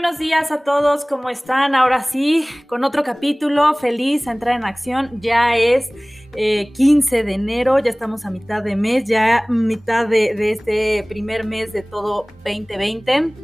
buenos días a todos, ¿cómo están? Ahora sí, con otro capítulo, feliz a entrar en acción. Ya es 15 eh, de enero, ya estamos a mitad de mes, ya mitad de, de este primer mes de todo 2020.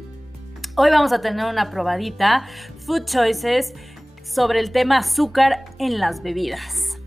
Hoy vamos a tener una probadita, Food Choices, sobre el tema azúcar en las bebidas.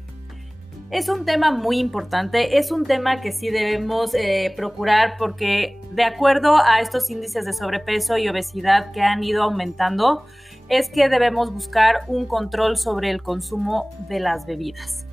Es un tema muy importante, es un tema que sí debemos eh, procurar porque de acuerdo a estos índices de sobrepeso y obesidad que han ido aumentando, es que debemos buscar un control sobre el consumo de las bebidas.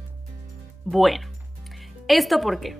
Bueno, ¿esto por qué?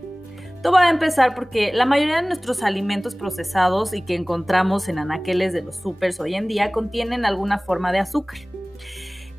Todo va a empezar porque la mayoría de nuestros alimentos procesados y que encontramos en anaqueles de los supers hoy en día contienen alguna forma de azúcar.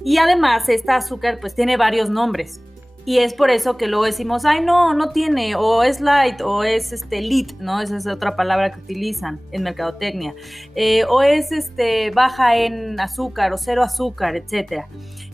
Y además, esta azúcar pues tiene varios nombres. Y es por eso que luego decimos, ay, no, no tiene, o es light, o es este lit, ¿no? Esa es otra palabra que utilizan en mercadotecnia. Eh, o es este baja en azúcar, o cero azúcar, etcétera.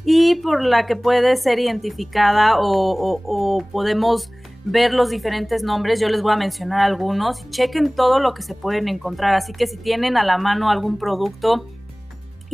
Y por la que puede ser identificada o, o podemos ver los diferentes nombres, yo les voy a mencionar algunos chequen todo lo que se pueden encontrar. Así que si tienen a la mano algún producto,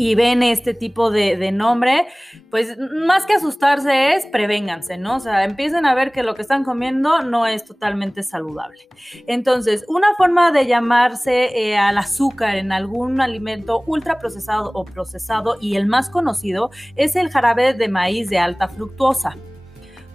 y ven este tipo de, nombre, pues más que asustarse es prevénganse, ¿no? O sea, empiecen a ver que lo que están comiendo no es totalmente saludable. Entonces, una forma de llamarse eh, al azúcar en algún alimento ultraprocesado o procesado y el más conocido es el jarabe de maíz de alta fructuosa.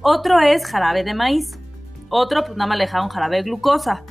Otro es jarabe de maíz. Otro, pues nada más le un jarabe glucosa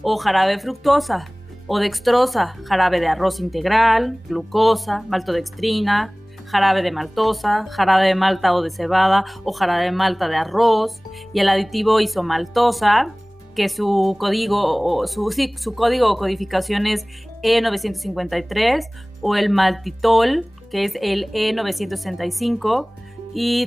o jarabe fructosa o dextrosa, jarabe de arroz integral, glucosa, maltodextrina, jarabe de maltosa, jarabe de malta o de cebada o jarabe de malta de arroz y el aditivo isomaltosa, que su código o su, su código o codificación es E953 o el maltitol, que es el E965 y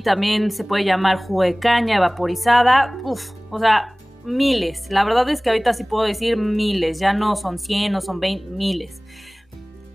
también se puede llamar jugo de caña vaporizada, uf, o sea, miles. La verdad es que ahorita sí puedo decir miles, ya no son 100, no son 20, miles.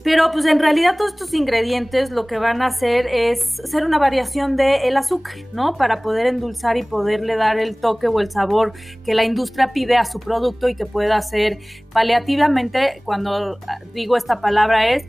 Pero pues en realidad todos estos ingredientes lo que van a hacer es ser una variación del azúcar, ¿no? Para poder endulzar y poderle dar el toque o el sabor que la industria pide a su producto y que pueda ser paliativamente, cuando digo esta palabra es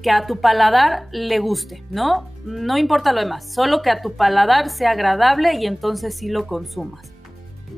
que a tu paladar le guste, ¿no? No importa lo demás, solo que a tu paladar sea agradable y entonces sí lo consumas.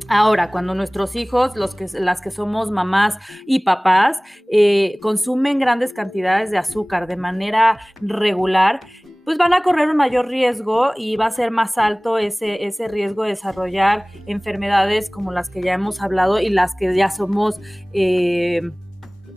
Ahora, cuando nuestros hijos, los que, las que somos mamás y papás, eh, consumen grandes cantidades de azúcar de manera regular, pues van a correr un mayor riesgo y va a ser más alto ese, ese riesgo de desarrollar enfermedades como las que ya hemos hablado y las que ya somos... Eh,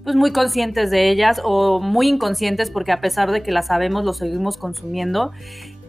pues muy conscientes de ellas o muy inconscientes porque a pesar de que las sabemos lo seguimos consumiendo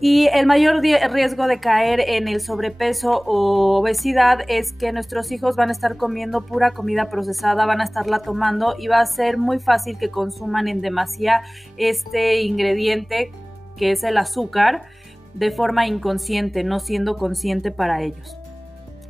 y el mayor riesgo de caer en el sobrepeso o obesidad es que nuestros hijos van a estar comiendo pura comida procesada, van a estarla tomando y va a ser muy fácil que consuman en demasía este ingrediente que es el azúcar de forma inconsciente, no siendo consciente para ellos.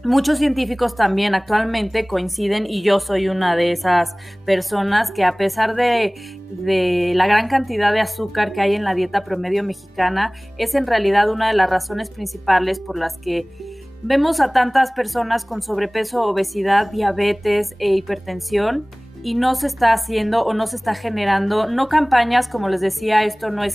Muchos científicos también actualmente coinciden, y yo soy una de esas personas, que a pesar de, la gran cantidad de azúcar que hay en la dieta promedio mexicana, es en realidad una de las razones principales por las que vemos a tantas personas con sobrepeso, obesidad, diabetes e hipertensión y no se está haciendo o no se está generando, no campañas, como les decía, esto no es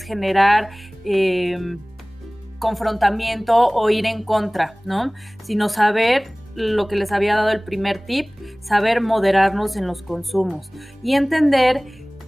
generar... Eh, confrontamiento o ir en contra, ¿no? Sino saber lo que les había dado el primer tip, saber moderarnos en los consumos y entender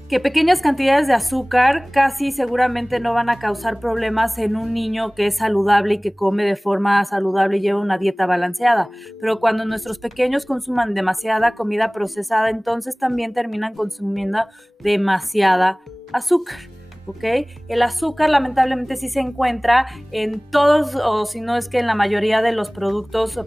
que pequeñas cantidades de azúcar casi seguramente no van a causar problemas en un niño que es saludable y que come de forma saludable y lleva una dieta balanceada. Pero cuando nuestros pequeños consuman demasiada comida procesada, entonces también terminan consumiendo demasiada azúcar. ¿Ok? El azúcar lamentablemente sí se encuentra en todos, o si no es que en la mayoría de los productos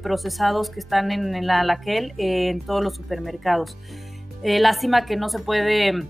procesados que están en, la laquel, en todos los supermercados. Eh, lástima que no se puede,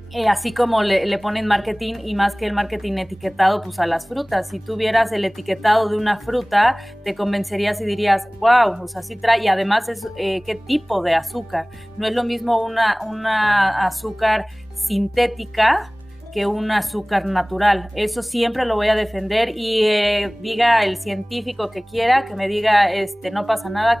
eh, así como le, ponen marketing y más que el marketing etiquetado, pues a las frutas. Si tuvieras el etiquetado de una fruta, te convencerías y dirías, wow, pues así trae, y además es eh, qué tipo de azúcar. No es lo mismo una, una azúcar sintética que un azúcar natural. Eso siempre lo voy a defender y eh, diga el científico que quiera, que me diga, este, no pasa nada,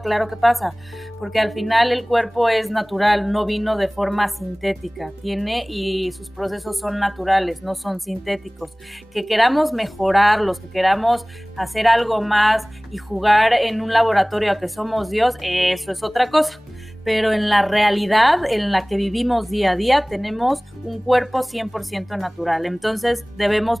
claro que pasa, porque al final el cuerpo es natural, no vino de forma sintética, tiene y sus procesos son naturales, no son sintéticos. Que queramos mejorarlos, que queramos hacer algo más y jugar en un laboratorio a que somos Dios, eso es otra cosa pero en la realidad en la que vivimos día a día tenemos un cuerpo 100% natural, entonces debemos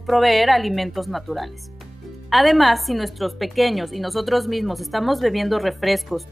proveer alimentos naturales. Además, si nuestros pequeños y nosotros mismos estamos bebiendo refrescos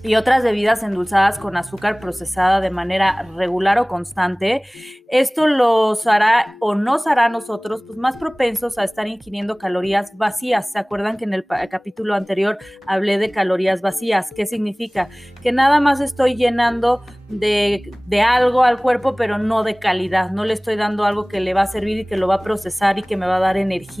y otras bebidas endulzadas con azúcar procesada de manera regular o constante, esto los hará o nos hará a nosotros pues, más propensos a estar ingiriendo calorías vacías. ¿Se acuerdan que en el capítulo anterior hablé de calorías vacías? ¿Qué significa? Que nada más estoy llenando de, de algo al cuerpo, pero no de calidad. No le estoy dando algo que le va a servir y que lo va a procesar y que me va a dar energía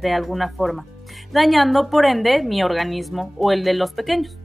de alguna forma, dañando por ende mi organismo o el de los pequeños.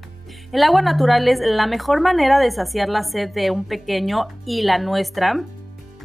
El agua natural es la mejor manera de saciar la sed de un pequeño y la nuestra.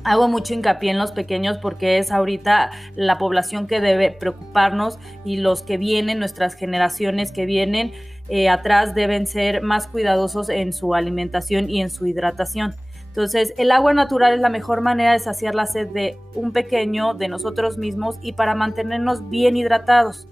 Hago mucho hincapié en los pequeños porque es ahorita la población que debe preocuparnos y los que vienen, nuestras generaciones que vienen eh, atrás deben ser más cuidadosos en su alimentación y en su hidratación. Entonces, el agua natural es la mejor manera de saciar la sed de un pequeño, de nosotros mismos y para mantenernos bien hidratados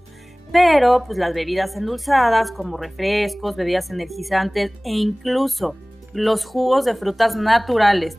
pero pues las bebidas endulzadas como refrescos, bebidas energizantes e incluso los jugos de frutas naturales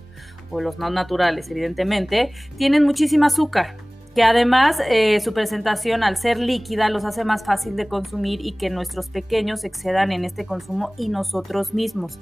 o los no naturales evidentemente tienen muchísima azúcar que además eh, su presentación al ser líquida los hace más fácil de consumir y que nuestros pequeños excedan en este consumo y nosotros mismos.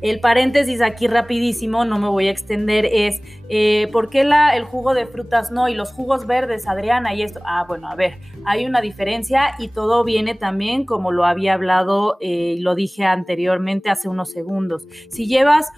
El paréntesis aquí rapidísimo, no me voy a extender, es eh, ¿por qué la, el jugo de frutas no y los jugos verdes, Adriana, y esto? Ah, bueno, a ver, hay una diferencia y todo viene también como lo había hablado eh, lo dije anteriormente hace unos segundos. Si llevas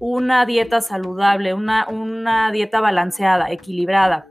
una dieta saludable, una, una dieta balanceada, equilibrada,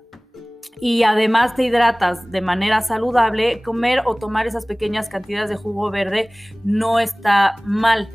y además te hidratas de manera saludable, comer o tomar esas pequeñas cantidades de jugo verde no está mal.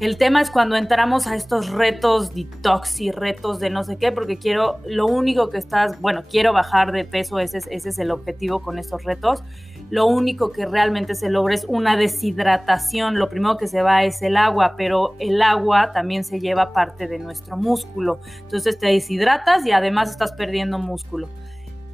El tema es cuando entramos a estos retos detox y retos de no sé qué, porque quiero, lo único que estás, bueno, quiero bajar de peso, ese es, ese es el objetivo con estos retos. Lo único que realmente se logra es una deshidratación. Lo primero que se va es el agua, pero el agua también se lleva parte de nuestro músculo. Entonces te deshidratas y además estás perdiendo músculo.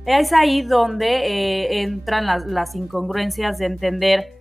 Es ahí donde eh, entran las, las incongruencias de entender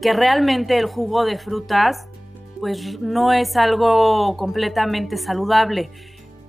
que realmente el jugo de frutas pues no es algo completamente saludable.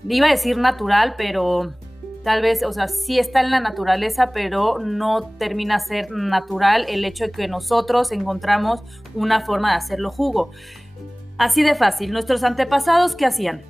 Iba a decir natural, pero tal vez, o sea, sí está en la naturaleza, pero no termina ser natural el hecho de que nosotros encontramos una forma de hacerlo jugo. Así de fácil, nuestros antepasados, ¿qué hacían?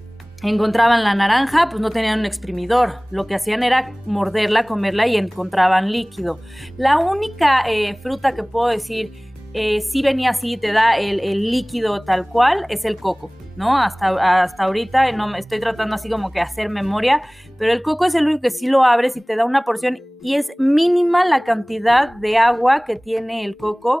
Encontraban la naranja, pues no tenían un exprimidor. Lo que hacían era morderla, comerla y encontraban líquido. La única eh, fruta que puedo decir eh, si venía así, te da el, líquido tal cual, es el coco, ¿no? Hasta, hasta ahorita no, estoy tratando así como que hacer memoria, pero el coco es el único que sí lo abres y te da una porción y es mínima la cantidad de agua que tiene el coco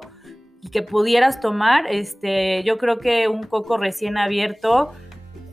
y que pudieras tomar. Este, yo creo que un coco recién abierto,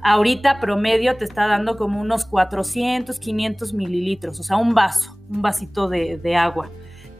ahorita promedio te está dando como unos 400, 500 mililitros, o sea, un vaso, un vasito de agua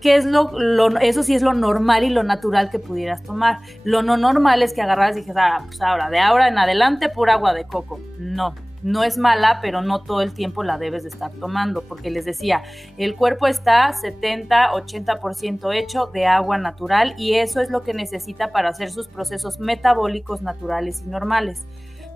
que es lo, eso sí es lo normal y lo natural que pudieras tomar. Lo no normal es que agarras y dijes, ah, pues ahora, de ahora en adelante, pura agua de coco. No, no es mala, pero no todo el tiempo la debes de estar tomando, porque les decía, el cuerpo está 70, 80% hecho de agua natural y eso es lo que necesita para hacer sus procesos metabólicos naturales y normales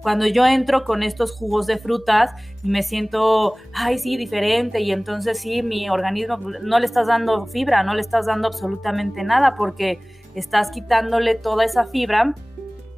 cuando yo entro con estos jugos de frutas y me siento, ay, sí, diferente, y entonces sí, mi organismo no le estás dando fibra, no le estás dando absolutamente nada porque estás quitándole toda esa fibra.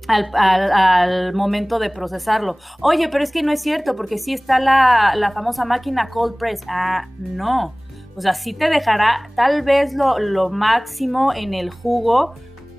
Al, momento de procesarlo. Oye, pero es que no es cierto, porque sí está la, la famosa máquina cold press. Ah, no. O sea, sí te dejará tal vez lo, lo máximo en el jugo,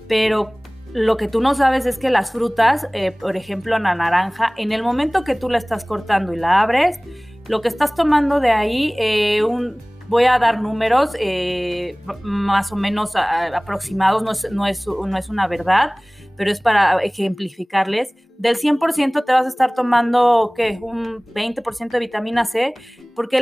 pero lo que tú no sabes es que las frutas, eh, por ejemplo, la naranja, en el momento que tú la estás cortando y la abres, lo que estás tomando de ahí, eh, un, voy a dar números eh, más o menos aproximados, no es, no, es, no es una verdad, pero es para ejemplificarles. Del 100% te vas a estar tomando, ¿qué? Un 20% de vitamina C, porque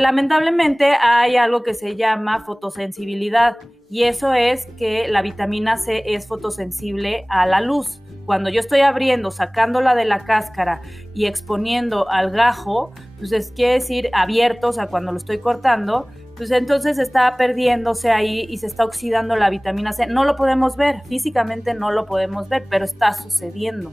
lamentablemente hay algo que se llama fotosensibilidad y eso es que la vitamina C es fotosensible a la luz. Cuando yo estoy abriendo, sacándola de la cáscara y exponiendo al gajo, pues es quiere decir abierto, o sea, cuando lo estoy cortando, pues entonces está perdiéndose ahí y se está oxidando la vitamina C. No lo podemos ver, físicamente no lo podemos ver, pero está sucediendo.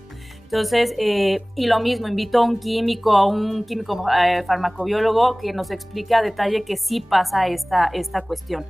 Entonces, eh, y lo mismo, invito a un químico, a un químico eh, farmacobiólogo que nos explique a detalle que sí pasa esta, esta cuestión.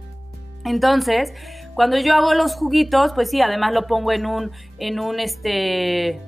Entonces, cuando yo hago los juguitos, pues sí, además lo pongo en un, en un, este,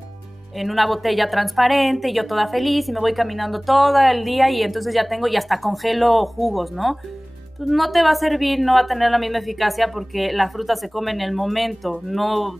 en una botella transparente y yo toda feliz y me voy caminando todo el día y entonces ya tengo y hasta congelo jugos, ¿no? No te va a servir, no va a tener la misma eficacia porque la fruta se come en el momento, no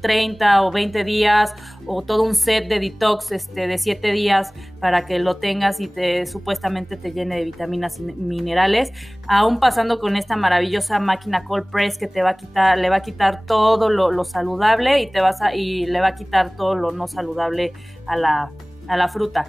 30 o 20 días o todo un set de detox este, de 7 días para que lo tengas y te supuestamente te llene de vitaminas y minerales, aún pasando con esta maravillosa máquina cold press que te va a quitar, le va a quitar todo lo, saludable y te vas y le va a quitar todo lo no saludable a la, a la fruta.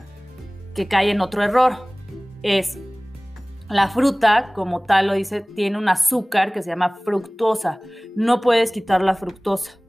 Que cae en otro error. Es la fruta, como tal lo dice, tiene un azúcar que se llama fructosa. No puedes quitar la fructosa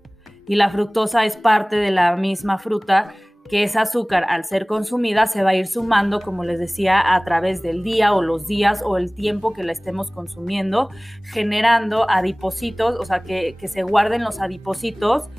y la fructosa es parte de la misma fruta que ese azúcar al ser consumida se va a ir sumando, como les decía, a través del día o los días o el tiempo que la estemos consumiendo, generando adipocitos, o sea, que, que se guarden los adipocitos,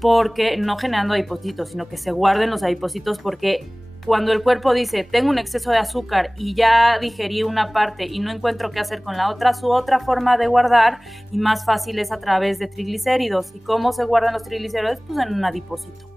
porque no generando adipocitos, sino que se guarden los adipocitos porque cuando el cuerpo dice, tengo un exceso de azúcar y ya digerí una parte y no encuentro qué hacer con la otra, su otra forma de guardar y más fácil es a través de triglicéridos. ¿Y cómo se guardan los triglicéridos? Pues en un adipósito.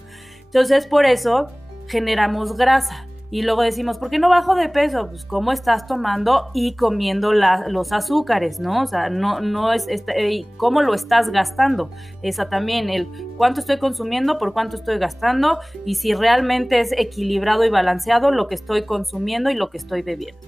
Entonces, por eso generamos grasa. Y luego decimos, ¿por qué no bajo de peso? Pues cómo estás tomando y comiendo los azúcares, ¿no? O sea, no, no es, este, cómo lo estás gastando. Esa también, el cuánto estoy consumiendo, por cuánto estoy gastando y si realmente es equilibrado y balanceado lo que estoy consumiendo y lo que estoy bebiendo.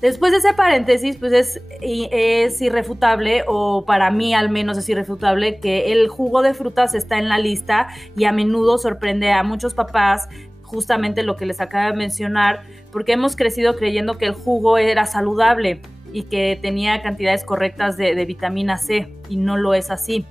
Después de ese paréntesis, pues es, es, irrefutable, o para mí al menos es irrefutable, que el jugo de frutas está en la lista y a menudo sorprende a muchos papás justamente lo que les acabo de mencionar, porque hemos crecido creyendo que el jugo era saludable y que tenía cantidades correctas de, vitamina C y no lo es así.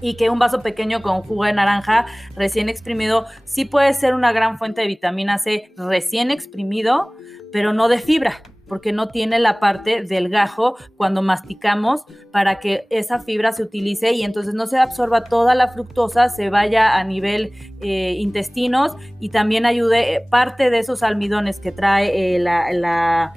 Y que un vaso pequeño con jugo de naranja recién exprimido sí puede ser una gran fuente de vitamina C recién exprimido, pero no de fibra porque no tiene la parte del gajo cuando masticamos para que esa fibra se utilice y entonces no se absorba toda la fructosa, se vaya a nivel eh, intestinos y también ayude eh, parte de esos almidones que trae eh, la,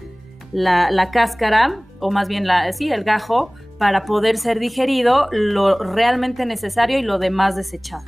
la, cáscara, o más bien la, sí, el gajo, para poder ser digerido lo realmente necesario y lo demás desechado.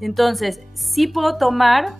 Entonces, sí puedo tomar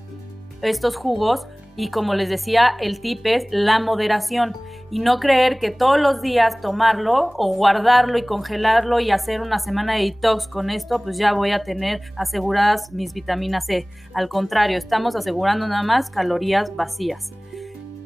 estos jugos, y como les decía, el tip es la moderación y no creer que todos los días tomarlo o guardarlo y congelarlo y hacer una semana de detox con esto, pues ya voy a tener aseguradas mis vitaminas C. Al contrario, estamos asegurando nada más calorías vacías.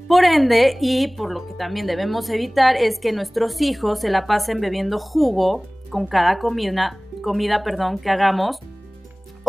Por ende, y por lo que también debemos evitar, es que nuestros hijos se la pasen bebiendo jugo con cada comida, comida perdón, que hagamos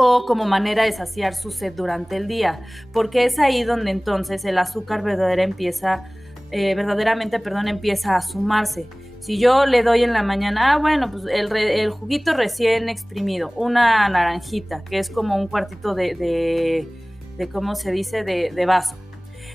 o como manera de saciar su sed durante el día, porque es ahí donde entonces el azúcar verdadera empieza, eh, verdaderamente perdón, empieza a sumarse. Si yo le doy en la mañana, ah, bueno, pues el, juguito recién exprimido, una naranjita, que es como un cuartito de, de, de ¿cómo se dice?, de, de vaso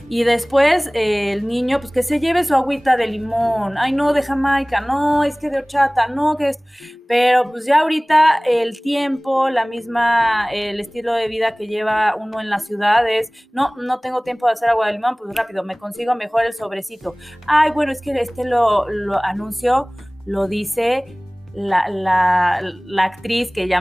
y después eh, el niño, pues que se lleve su agüita de limón. Ay, no, de Jamaica, no, es que de horchata, no, que es. Pero pues ya ahorita el tiempo, la misma, el estilo de vida que lleva uno en las ciudades, no, no tengo tiempo de hacer agua de limón, pues rápido, me consigo mejor el sobrecito. Ay, bueno, es que este lo, lo anunció, lo dice la, la, actriz, que ya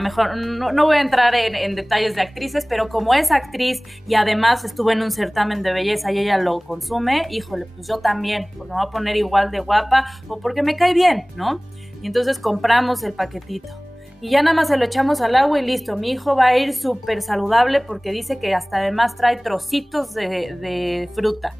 mejor, no, voy a entrar en, detalles de actrices, pero como es actriz y además estuvo en un certamen de belleza y ella lo consume, híjole, pues yo también, porque me voy a poner igual de guapa o porque me cae bien, ¿no? Y entonces compramos el paquetito. Y ya nada más se lo echamos al agua y listo. Mi hijo va a ir súper saludable porque dice que hasta además trae trocitos de, de fruta.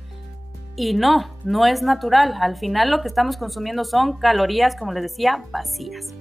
Y no, no es natural. Al final lo que estamos consumiendo son calorías, como les decía, vacías.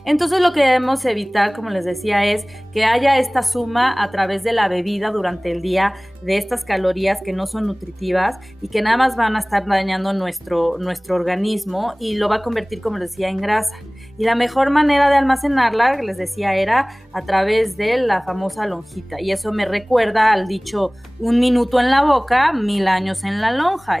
Entonces lo que debemos evitar, como les decía, es que haya esta suma a través de la bebida durante el día de estas calorías que no son nutritivas y que nada más van a estar dañando nuestro, nuestro organismo y lo va a convertir, como les decía, en grasa. Y la mejor manera de almacenarla, les decía, era a través de la famosa lonjita. Y eso me recuerda al dicho, un minuto en la boca, mil años en la lonja.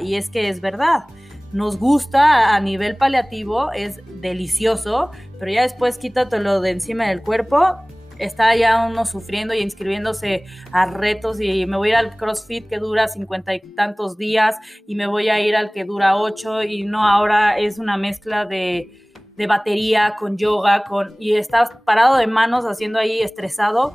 Y es que es verdad nos gusta a nivel paliativo, es delicioso, pero ya después quítatelo de encima del cuerpo, está ya uno sufriendo y inscribiéndose a retos y me voy al CrossFit que dura cincuenta y tantos días y me voy a ir al que dura ocho y no, ahora es una mezcla de, de batería con yoga con, y estás parado de manos haciendo ahí estresado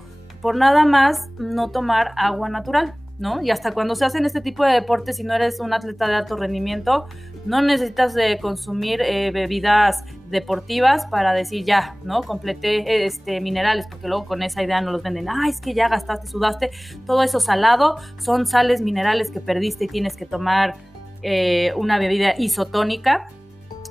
por nada más no tomar agua natural. ¿no? Y hasta cuando se hacen este tipo de deportes, si no eres un atleta de alto rendimiento, no necesitas de consumir eh, bebidas deportivas para decir ya, ¿no? Completé este, minerales, porque luego con esa idea no los venden. Ah, es que ya gastaste, sudaste. Todo eso salado son sales minerales que perdiste y tienes que tomar eh, una bebida isotónica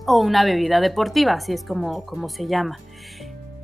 o una bebida deportiva, así es como, como se llama.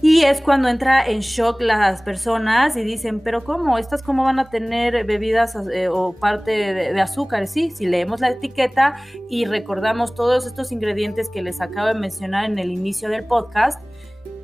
Y es cuando entra en shock las personas y dicen, pero ¿cómo? ¿Estas cómo van a tener bebidas eh, o parte de, azúcar? Sí, si leemos la etiqueta y recordamos todos estos ingredientes que les acabo de mencionar en el inicio del podcast,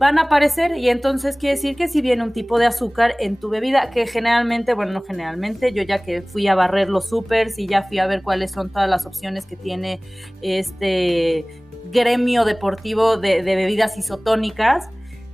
van a aparecer y entonces quiere decir que si viene un tipo de azúcar en tu bebida, que generalmente, bueno, no generalmente, yo ya que fui a barrer los supers y ya fui a ver cuáles son todas las opciones que tiene este gremio deportivo de, de bebidas isotónicas,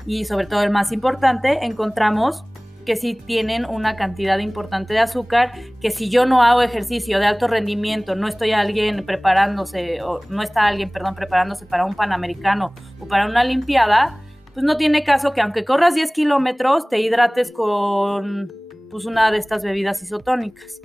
y sobre todo el más importante, encontramos que si tienen una cantidad importante de azúcar, que si yo no hago ejercicio de alto rendimiento, no estoy alguien preparándose, no está alguien, perdón, preparándose para un panamericano o para una limpiada, pues no tiene caso que aunque corras 10 kilómetros, te hidrates con pues una de estas bebidas isotónicas,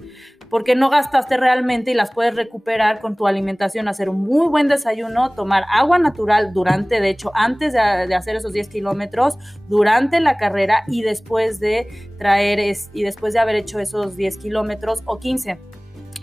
porque no gastaste realmente y las puedes recuperar con tu alimentación, hacer un muy buen desayuno, tomar agua natural durante, de hecho, antes de, hacer esos 10 kilómetros, durante la carrera y después de traer, es, y después de haber hecho esos 10 kilómetros o 15.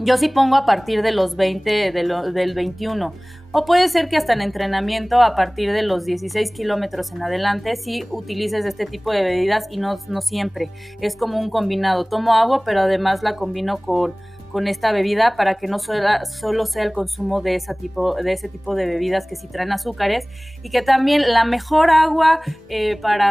Yo sí pongo a partir de los 20, del 21. O puede ser que hasta en entrenamiento, a partir de los 16 kilómetros en adelante, sí utilices este tipo de bebidas y no, no siempre. Es como un combinado. Tomo agua, pero además la combino con, con esta bebida para que no solo sea el consumo de, ese tipo, de ese tipo de bebidas que sí traen azúcares y que también la mejor agua eh, para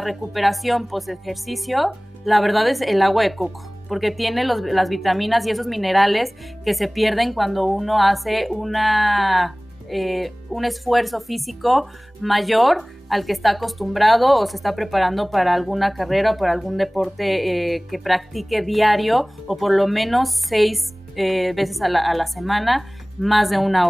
recuperación post ejercicio, la verdad es el agua de coco porque tiene las vitaminas y esos minerales que se pierden cuando uno hace una, eh, un esfuerzo físico mayor al que está acostumbrado o se está preparando para alguna carrera o para algún deporte eh, que practique diario o por lo menos seis eh, veces a la, a la semana, más de una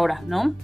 hora, ¿no?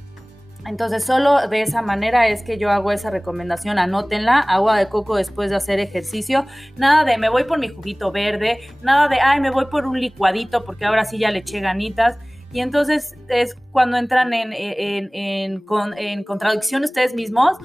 Entonces, solo de esa manera es que yo hago esa recomendación. Anótenla, agua de coco después de hacer ejercicio. Nada de me voy por mi juguito verde, nada de ay, me voy por un licuadito porque ahora sí ya le eché ganitas. Y entonces es cuando entran en, en, en, en contradicción ustedes mismos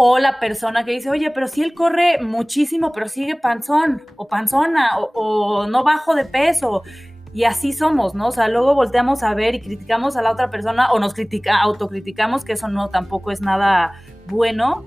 o la persona que dice, oye, pero si él corre muchísimo, pero sigue panzón o panzona o no bajo de peso y así somos, ¿no? O sea, luego volteamos a ver y criticamos a la otra persona o nos critica, autocriticamos, que eso no tampoco es nada bueno,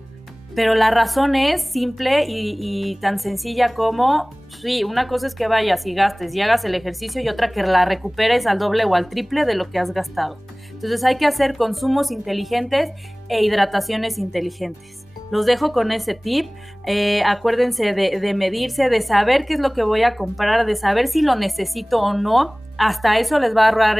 pero la razón es simple y, tan sencilla como, sí, una cosa es que vayas y gastes y hagas el ejercicio y otra que la recuperes al doble o al triple de lo que has gastado. Entonces hay que hacer consumos inteligentes e hidrataciones inteligentes. Los dejo con ese tip. Eh, acuérdense de, medirse, de saber qué es lo que voy a comprar, de saber si lo necesito o no. Hasta eso les va a ahorrar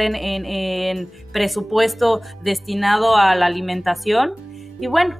en, presupuesto destinado a la alimentación. Y bueno,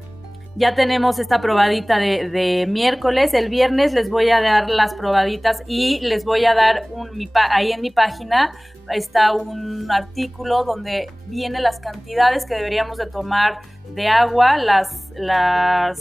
ya tenemos esta probadita de, miércoles. El viernes les voy a dar las probaditas y les voy a dar un, ahí en mi página está un artículo donde vienen las cantidades que deberíamos de tomar de agua, las,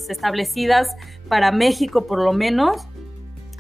establecidas para México por lo menos,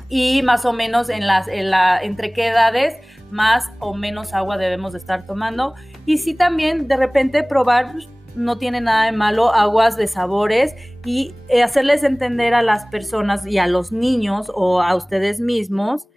y más o menos en las, en la, entre qué edades más o menos agua debemos de estar tomando. Y sí también de repente probar, no tiene nada de malo, aguas de sabores y eh, hacerles entender a las personas y a los niños o a ustedes mismos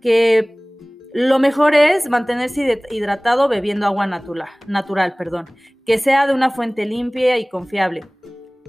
que lo mejor es mantenerse hidratado bebiendo agua natural, natural, perdón, que sea de una fuente limpia y confiable.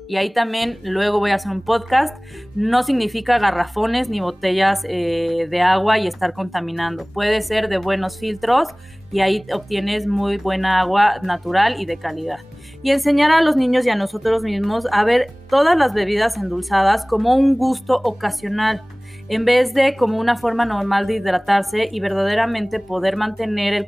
Y ahí también luego voy a hacer un podcast, no significa garrafones ni botellas eh, de agua y estar contaminando. Puede ser de buenos filtros y ahí obtienes muy buena agua natural y de calidad. Y enseñar a los niños y a nosotros mismos a ver todas las bebidas endulzadas como un gusto ocasional en vez de como una forma normal de hidratarse y verdaderamente poder mantener el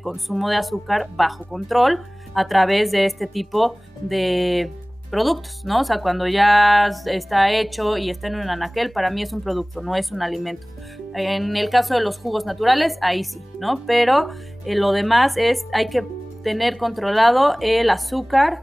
consumo de azúcar bajo control a través de este tipo de productos, ¿no? O sea, cuando ya está hecho y está en un anaquel, para mí es un producto, no es un alimento. En el caso de los jugos naturales, ahí sí, ¿no? Pero eh, lo demás es, hay que tener controlado el azúcar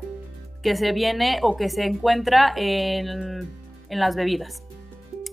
que se viene o que se encuentra en, en las bebidas.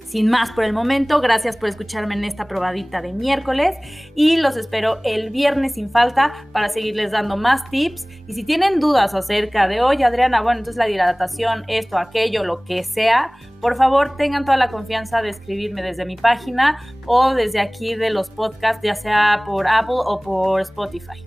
Sin más por el momento, gracias por escucharme en esta probadita de miércoles y los espero el viernes sin falta para seguirles dando más tips. Y si tienen dudas acerca de, hoy, Adriana, bueno, entonces la hidratación, esto, aquello, lo que sea, por favor tengan toda la confianza de escribirme desde mi página o desde aquí de los podcasts, ya sea por Apple o por Spotify.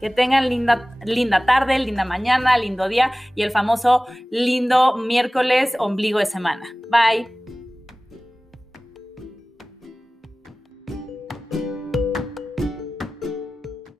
Que tengan linda, linda tarde, linda mañana, lindo día y el famoso lindo miércoles ombligo de semana. Bye.